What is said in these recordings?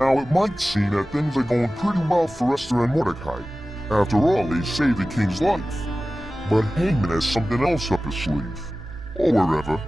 Now, it might seem that things are going pretty well for Esther and Mordecai. After all, they saved the king's life. But Haman has something else up his sleeve. Or wherever.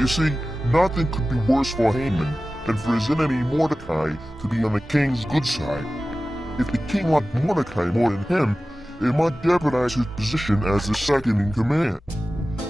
You see, nothing could be worse for Haman than for his enemy Mordecai to be on the king's good side. If the king liked Mordecai more than him, it might jeopardize his position as the second in command.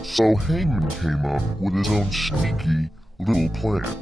So Haman came up with his own sneaky little plan.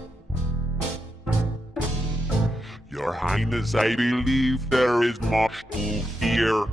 Your Highness, I believe there is much to fear.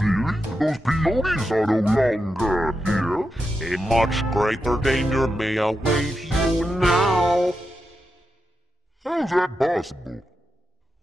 Really? Those peonies are no longer here. A much greater danger may await you now. How's that possible?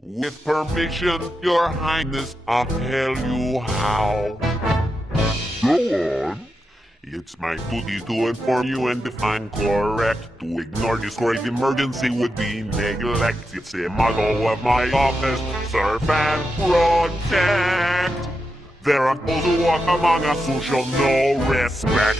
With permission, Your Highness, I'll tell you how. It's my duty to inform you and define correct. To ignore this great emergency would be neglect. It's a motto of my office, serve and protect. There are those who walk among us who show no respect.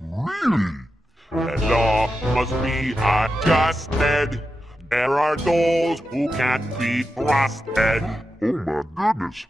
Really? The law must be adjusted. There are those who can't be trusted. Oh my goodness.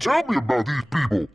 Tell me about these people.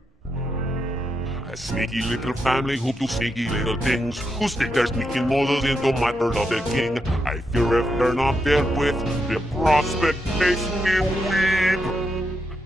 A sneaky little family who do sneaky little things, who stick their sneaky noses into matters of the king. I fear if they're not dealt with, the prospect makes me weep.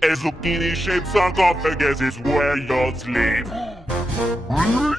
A zucchini-shaped sarcophagus is where you'll sleep. Really?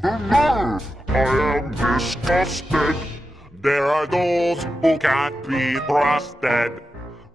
The nerve! I am disgusted. There are those who can't be trusted.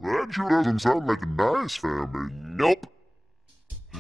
That doesn't sound like a nice family. Nope.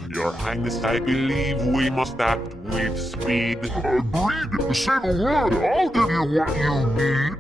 Your Highness, I believe we must act with speed. Agreed. Say the word. I'll give you what you need.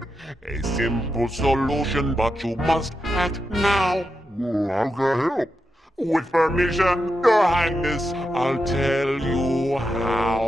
A simple solution, but you must act now. Well, how can I help? With permission, Your Highness, I'll tell you how.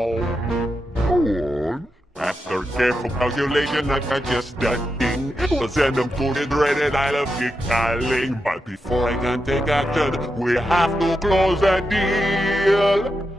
Careful calculation, I just that thing. We'll send them to the dreaded Isle of Kikaling. But before I can take action, we have to close a deal.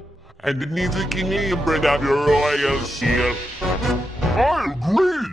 And it needs a kingly imprint of your royal seal. I agree.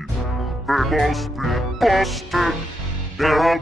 They must be busted. There are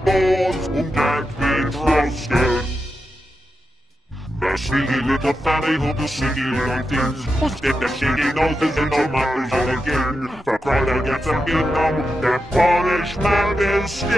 The sneaky little family who do sneaky little things. Who stick their shaky noses into matters of the king For crime against the kingdom, their punishment escape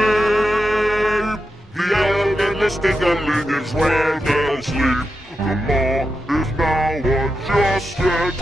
The elder listing is where they'll sleep. The law is now adjusted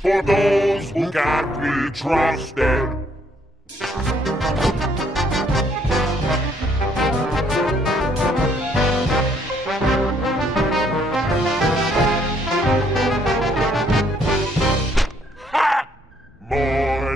For those who can't be trusted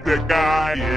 Is busted.